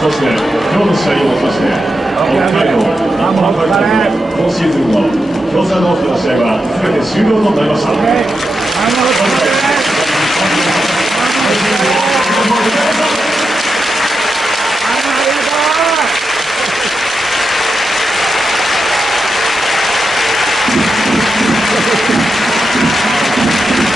そしてきょうの？試合をまして北海道南波大会今シーズンの京セラドーの試合はべて終了となりました。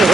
Ja